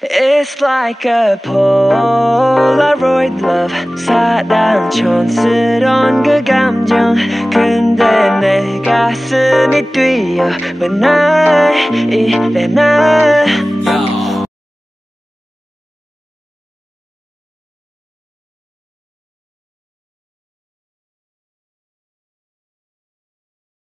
It's like a Polaroid love. 사랑 촌스러운 그 감정 근데 내 가슴이 뛰어 When I eh, 이래 나